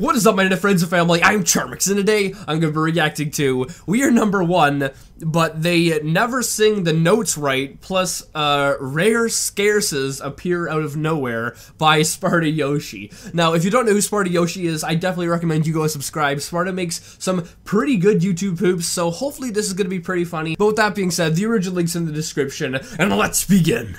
is up, my internet friends and family? I'm Charmix, and today I'm going to be reacting to We Are Number One, but they never sing the notes right, plus uh, rare scarces appear out of nowhere by Sparta Yoshi. Now, if you don't know who Sparta Yoshi is, I definitely recommend you go subscribe. Sparta makes some pretty good YouTube poops, so hopefully this is going to be pretty funny. But with that being said, the original link's in the description, and let's begin.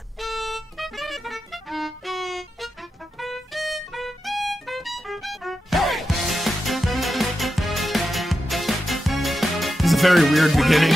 Very weird beginning.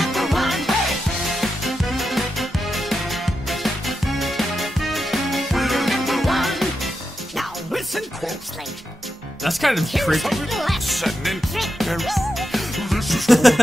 That's kind of creepy.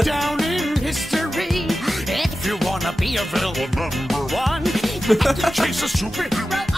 down in history. If you wanna be a real number one, chase a superhero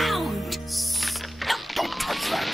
sound. No, don't touch that.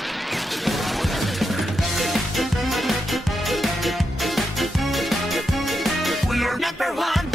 We're number one.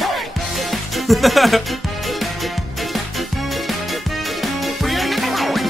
We're number one.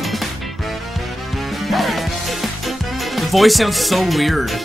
The voice sounds so weird.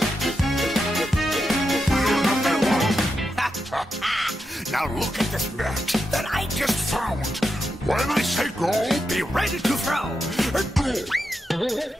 now look at this net that I just found. When I say go, be ready to throw.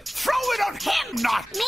throw it on him, not me.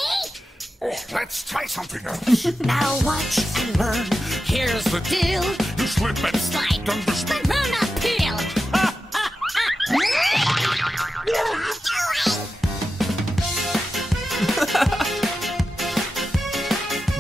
Oh, let's try something else. now watch and learn. Here's the deal. You slip and slide on the banana peel.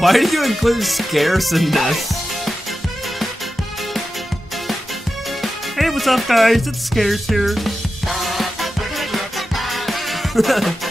Why did you include scarce in this? What's up, guys? It's Scarce here.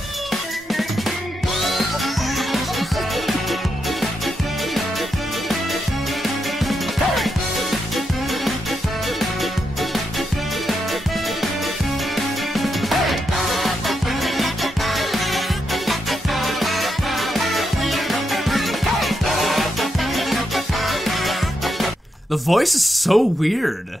The voice is so weird.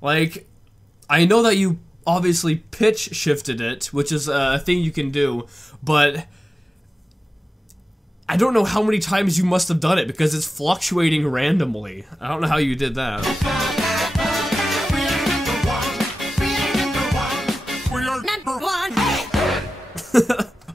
Like, I know that you obviously pitch shifted it, which is a thing you can do, but I don't know how many times you must have done it because it's fluctuating randomly. I don't know how you did that.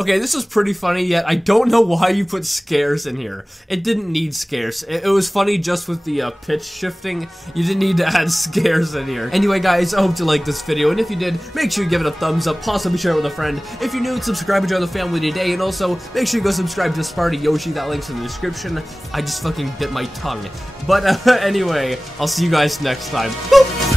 Okay, this is pretty funny, yet I don't know why you put Scarce in here. It didn't need Scarce. It, it was funny just with the uh, pitch shifting. You didn't need to add Scarce in here. Anyway, guys, I hope you liked this video, and if you did, make sure you give it a thumbs up, possibly share it with a friend. If you're new, subscribe and join the family today, and also, make sure you go subscribe to Sparta Yoshi, that link's in the description. I just fucking bit my tongue. But uh, anyway, I'll see you guys next time. Boop!